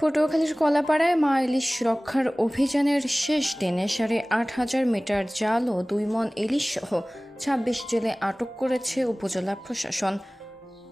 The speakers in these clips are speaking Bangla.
পটুয়াখালীর কলাপাড়ায় মা ইলিশ রক্ষার অভিযানের শেষ দিনে সাড়ে আট হাজার মিটার জাল ও দুই মন ইলিশ সহ ছাব্বিশ জেলে আটক করেছে উপজেলা প্রশাসন।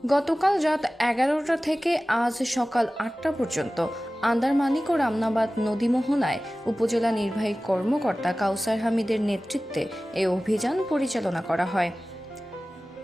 গতকাল রাত এগারোটা থেকে আজ সকাল আটটা পর্যন্ত আন্দারমানিক ও রামনাবাদ নদীমোহনায় উপজেলা নির্বাহী কর্মকর্তা কাউসার হামিদের নেতৃত্বে এই অভিযান পরিচালনা করা হয়।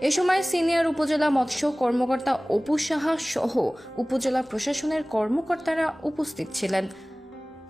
এ সময় সিনিয়র উপজেলা মৎস্য কর্মকর্তা অপু সাহা সহ উপজেলা প্রশাসনের কর্মকর্তারা উপস্থিত ছিলেন।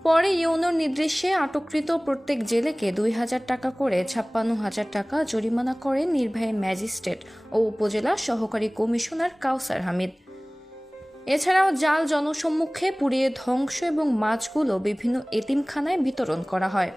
পরে ইউনোর নির্দেশে আটককৃত প্রত্যেক জেলেকে দুই হাজার টাকা করে ছাপ্পান্ন হাজার টাকা জরিমানা করেন নির্বাহী ম্যাজিস্ট্রেট ও উপজেলা সহকারী কমিশনার কাউসার হামিদ। এছাড়াও জাল জনসম্মুখে পুড়িয়ে ধ্বংস এবং মাছগুলো বিভিন্ন এতিমখানায় বিতরণ করা হয়।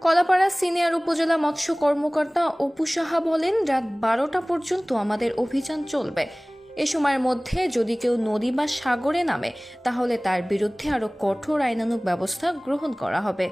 কলাপাড়া সিনিয়র উপজেলা মৎস্য কর্মকর্তা অপু সাহা বলেন, রাত বারোটা পর্যন্ত আমাদের অভিযান চলবে। এ সময়ের মধ্যে যদি কেউ নদী বা সাগরে নামে, তাহলে তার বিরুদ্ধে আরও কঠোর আইনানুগ ব্যবস্থা গ্রহণ করা হবে।